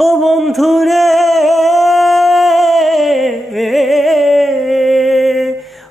ও বন্ধুরে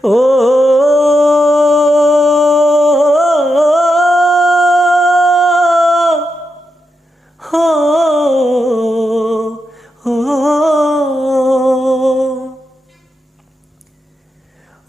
ও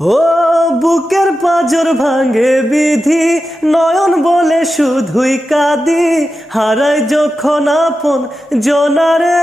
ও বুকের পাজর ভাঙে বিধি, নয়ন বলে শুধুই কাঁদি, হারাই যখন আপন জনারে।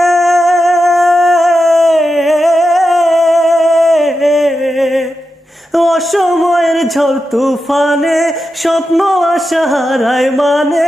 অসময়ের ঝড় তুফানে, স্বপ্ন আশা হারায় মানে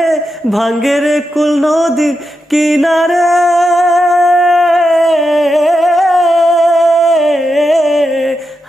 ভাঙ্গের কুল নদীর কিনারে।